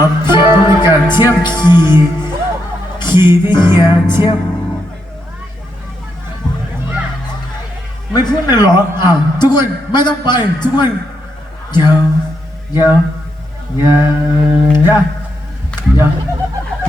ครับเทียบในการเทียบคีย์คีย์ที่เฮียเทียบ ไม่พูดเลยเหรออ้าวทุกคนไม่ต้องไป ทุกคนยาวยาวยาวยาวยาว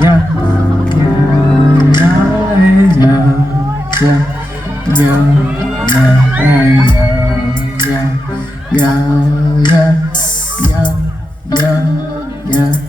ยาวยาวยาวยาวยาวยาวยาวยาวยาวยาวยาวยา Yeah,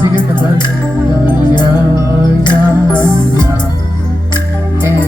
Sige ka ba? Ya, ya, ya, ya. Ya, ya,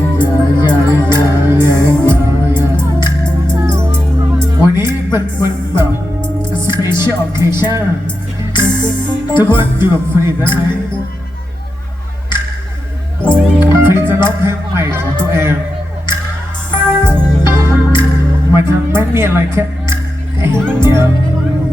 ya, ya, ya, วันนี้เป็นเป็นแบบ special occasion ทุกคนอยู่กับผลิตได้ไหมผลิจะร้องเพลงใหม่ของตัวเอง มันจะไม่มีอะไรแค่เดียว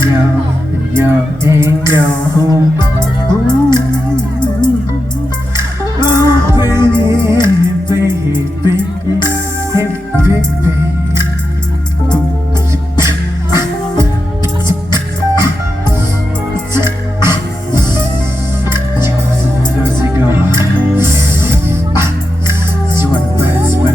เดียว เดียวเดียวเองเดีย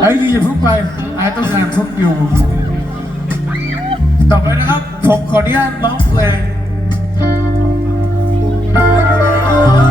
ไอ้ยอย่าเพุ่งไปไอ้ต้องการทุกอยู่ ต่อไปนะครับ ผมขออนุญาตร้องเพลง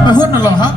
ไม่พูดหน่อยเหรอครับ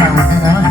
sound.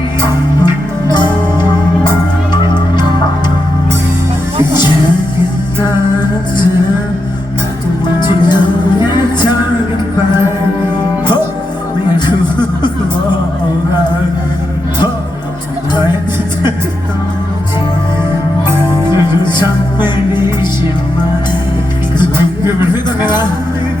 เดือดเป็นที่ตอนนี้นะ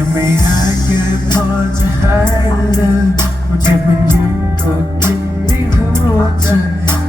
ยังไม่อาจเกิดพอจะหายเลยมันจ็บมันยังกดกินในหัวใจ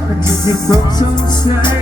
มันจะเป็นความสงสัย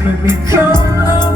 ไม่มีคำเล่า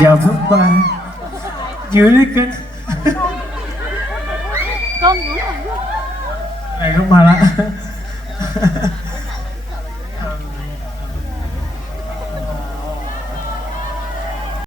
อย่าเพิ่งไปอยู่ด้ว